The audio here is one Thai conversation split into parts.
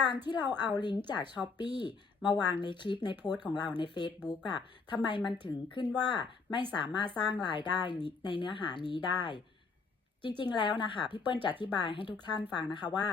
การที่เราเอาลิงก์จาก s h อ p e e มาวางในคลิปในโพสต์ของเราใน Facebook อะทำไมมันถึงขึ้นว่าไม่สามารถสร้างรายได้ในเนื้อหานี้ได้ จริงๆแล้วนะคะ พี่เปิ้ลจะอธิบายให้ทุกท่านฟังนะคะว่า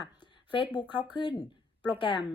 Facebook เขาขึ้นโปรแกรม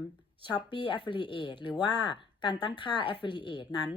Shopee Affiliate หรือว่าการตั้งค่า Affiliate นั้น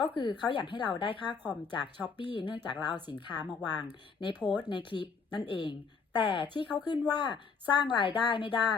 ก็คือเขาอยากให้เราได้ค่าคอมจาก Shopee เนื่องจากเราเอาสินค้ามาวางในโพสต์ในคลิปนั่นเอง แต่ที่เขาขึ้นว่าสร้างรายได้ไม่ได้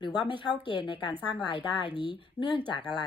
หรือว่าไม่เข้าเกณฑ์ในการสร้างรายได้นี้เนื่องจากอะไร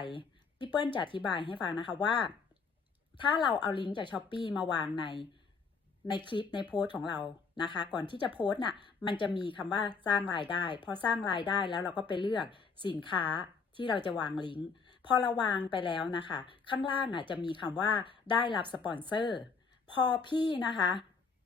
พี่เปิ้ลจะอธิบายให้ฟังนะคะว่า ถ้าเราเอาลิงก์จาก s h อ p e e มาวางในในคลิปในโพสต์ของเรานะคะ ก่อนที่จะโพสต์น่ะมันจะมีคำว่าสร้างรายได้ พอสร้างรายได้แล้วเราก็ไปเลือกสินค้าที่เราจะวางลิงก์พอเราวางไปแล้วนะคะ ข้างล่างอะจะมีคำว่าได้รับสปอนเซอร์พอพี่นะคะ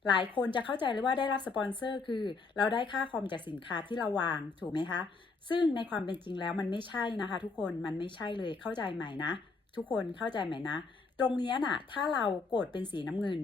หลายคนจะเข้าใจเลยว่าได้รับสปอนเซอร์คือ เราได้ค่าคอมจากสินค้าที่เราวางถูกไหมคะ ซึ่งในความเป็นจริงแล้วมันไม่ใช่นะคะ ทุกคนมันไม่ใช่เลยเข้าใจใหม่นะ ทุกคนเข้าใจไหมนะ ตรงนี้ยน่ะถ้าเรากดเป็นสีน้ำเงิน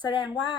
แสดงว่า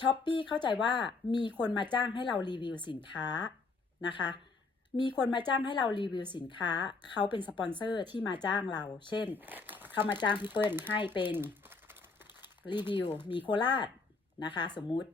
ช้อปปีเข้าใจว่ามีคนมาจ้างให้เรารีวิวสินค้านะคะ มีคนมาจ้างให้เรารีวิวสินค้า เขาเป็นสปอนเซอร์ที่มาจ้างเรา เช่น เขามาจ้างพี่เปิ้ลให้เป็น รีวิวมีโคราชนะคะ สมมุติ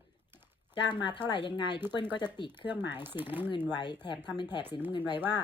จ้างมาเท่าไหร่ยังไงพี่เปิ้ลก็จะติดเครื่องหมายสีน้ำเงินไว้แถมทำเป็นแถบสีน้ำเงินไว้ว่า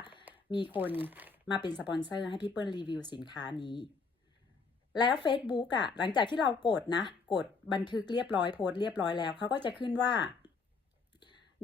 มีคนมาเป็นสปอนเซอร์ให้พี่เปิ้ลรีวิวสินค้านี้ แล้ว Facebook อะ่ะหลังจากที่เรากดนะ กดบันทึกเรียบร้อยโพสต์เรียบร้อยแล้วเขาก็จะขึ้นว่า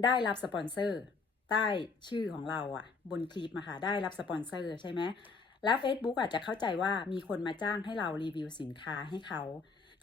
ได้รับสปอนเซอร์ใต้ชื่อของเราอะ่ะบนคลิปมาค่ะได้รับสปอนเซอร์ใช่ไหมแล้ว Facebook อาจจะเข้าใจว่ามีคนมาจ้างให้เรารีวิวสินค้าให้เขา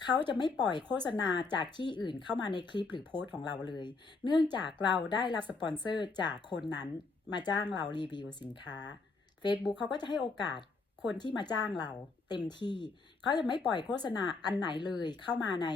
เขาจะไม่ปล่อยโฆษณาจากที่อื่นเข้ามาในคลิปหรือโพสต์ของเราเลย เนื่องจากเราได้รับสปอนเซอร์จากคนนั้นมาจ้างเรารีวิวสินค้า Facebook เขาก็จะให้โอกาสคนที่มาจ้างเราเต็มที่ เขาจะไม่ปล่อยโฆษณาอันไหนเลยเข้ามาใน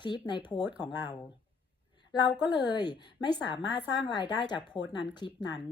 คลิปในโพสต์ของเรา เราก็เลยไม่สามารถสร้างรายได้จากโพสต์นั้นคลิปนั้น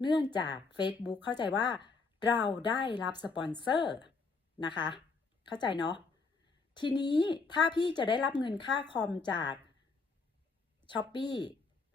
เนื่องจาก Facebook เข้าใจว่าเราได้รับสปอนเซอร์นะคะ เข้าใจเนาะ ทีนี้ถ้าพี่จะได้รับเงินค่าคอมจาก s h อ p e e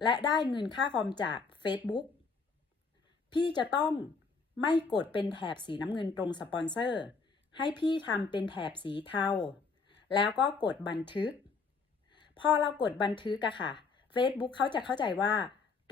และได้เงินค่าคอมจาก Facebook พี่จะต้องไม่กดเป็นแถบสีน้ำเงินตรงสปอนเซอร์ ให้พี่ทำเป็นแถบสีเทา แล้วก็กดบันทึก พอเรากดบันทึกอะค่ะ Facebook เขาจะเข้าใจว่า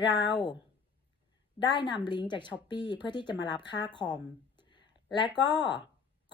เราได้นำลิงก์จาก s h อ p e e เพื่อที่จะมารับค่าคอม และก็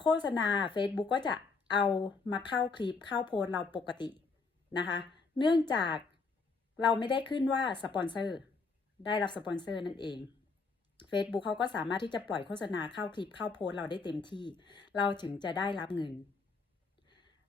โฆษณา Facebook ก็จะ เอามาเข้าคลิปเข้าโพสเราปกตินะคะ เนื่องจากเราไม่ได้ขึ้นว่าสปอนเซอร์ได้รับสปอนเซอร์นั่นเอง Facebook เขาก็สามารถที่จะปล่อยโฆษณาเข้าคลิปเข้าโพสเราได้เต็มที่ เราถึงจะได้รับเงิน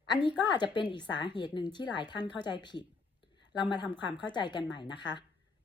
อันนี้ก็อาจจะเป็นอีกสาเหตุหนึ่งที่หลายท่านเข้าใจผิด เรามาทำความเข้าใจกันใหม่นะคะ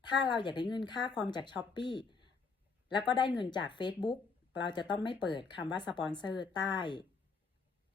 ถ้าเราอยากได้เงินค่าความจาก s h อ p e e แล้วก็ได้เงินจาก Facebook เราจะต้องไม่เปิดคำว่าสปอนเซอร์ใต้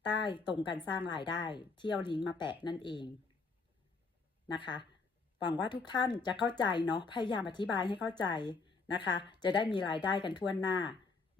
ใต้ตรงการสร้างรายได้ ที่เอาลิงก์มาแปะนั่นเองนะคะ หวังว่าทุกท่านจะเข้าใจเนาะพยายามอธิบายให้เข้าใจนะคะ จะได้มีรายได้กันทั่วหน้า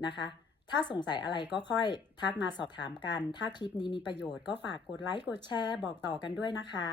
นะคะ ถ้าสงสัยอะไรก็ค่อยทักมาสอบถามกัน ถ้าคลิปนี้มีประโยชน์ก็ฝากกดไลค์กดแชร์บอกต่อกันด้วยนะคะ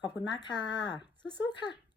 ขอบคุณมากค่ะ สู้ๆค่ะ